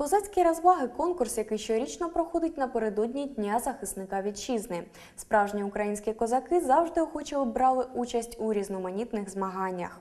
Козацькі розваги конкурс, який щорічно проходить напередодні Дня захисника вітчизни. Справжні українські козаки завжди охоче брали участь у різноманітних змаганнях.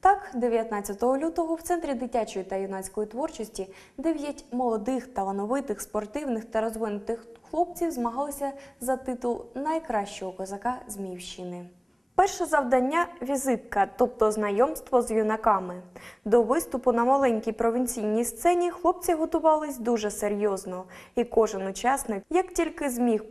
Так, 19 лютого в центрі дитячої та юнацької творчості дев'ять молодих, талановитих, спортивних та розвинутих хлопців змагалися за титул найкращого козака Зміївщини. Перше завдання візитка, тобто знайомство з юнаками. До виступу на маленькій провінційній сцені хлопці готувались дуже серйозно, і кожен учасник, як тільки зміг,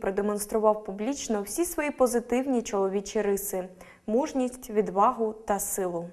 продемонстрував публічно всі свої позитивні чоловічі риси: мужність, відвагу та силу.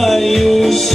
Пишаюсь,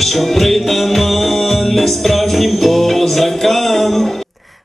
що притаманне справжнім козакам.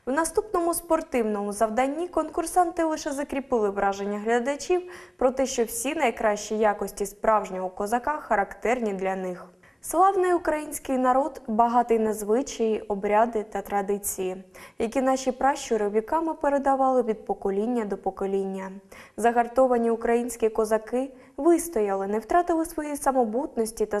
В наступному спортивному завданні конкурсанти лише закріпили враження глядачів про те, що всі найкращі якості справжнього козака характерні для них. Славний український народ багатий на звичаї, обряди та традиції, які наші пращури віками передавали від покоління до покоління. Загартовані українські козаки вистояли, не втратили своєї самобутності та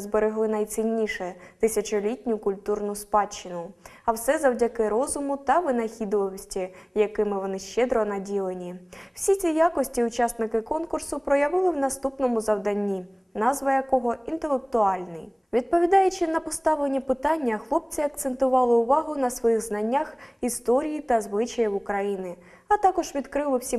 зберегли найцінніше тисячолітню культурну спадщину. А все завдяки розуму та винахідливості, якими вони щедро наділені. Всі ці якості учасники конкурсу проявили в наступному завданні, назва якого інтелектуальний. Відповідаючи на поставлені питання, хлопці акцентували увагу на своїх знаннях історії та звичаїв України, а також відкрили всі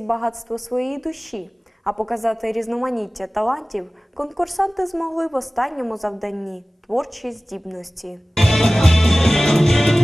багатства своєї душі. А показати різноманіття талантів конкурсанти змогли в останньому завданні творчі здібності.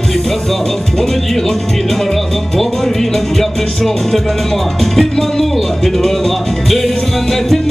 Ти казала, в понеділок підемо разом по барвінах, я прийшов, тебе нема. Підманула, підвела, ти ж мене підманула,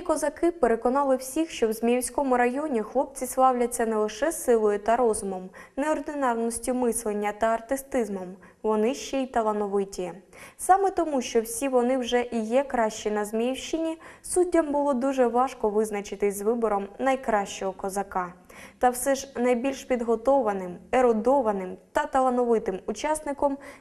звела. Козаки переконали всіх, що в Зміївському районі хлопці славляться не лише силою та розумом, неординарністю мислення та артистизмом, вони ще й талановиті. Саме тому, що всі вони вже і є кращі на Зміївщині, суддям було дуже важко визначитись з вибором найкращого козака. Та все ж найбільш підготованим, ерудованим та талановитим учасником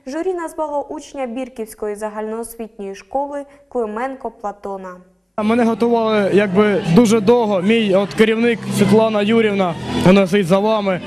журі назвало учня Бірківської загальноосвітньої школи Клименко Платона. Мене готували якби дуже довго. Мій от керівник Світлана Юрівна, вона сидить за вами.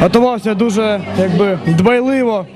Готувався дуже якби дбайливо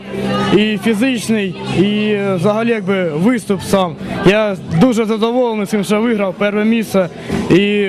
і фізичний, і взагалі якби виступ сам. Я дуже задоволений цим, що виграв перше місце. І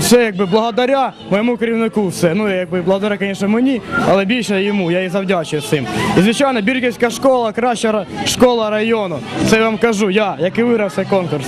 все якби благодаря моєму керівнику все. Ну якби благодаря, звісно, мені, але більше йому. Я їй завдячую цим. І звичайно, Бірківська школа краща школа району. Це я вам кажу, я, який виграв цей конкурс.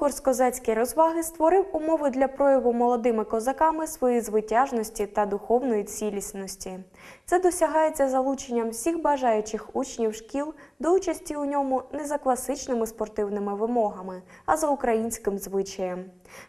Конкурс козацькі розваги створив умови для прояву молодими козаками своєї звитяжності та духовної цілісності. Це досягається залученням всіх бажаючих учнів шкіл до участі у ньому не за класичними спортивними вимогами, а за українським звичаєм.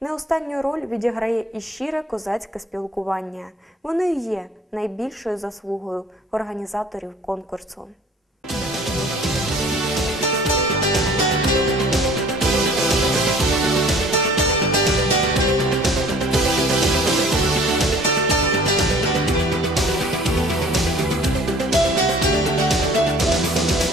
Не останню роль відіграє і щире козацьке спілкування. Воно і є найбільшою заслугою організаторів конкурсу.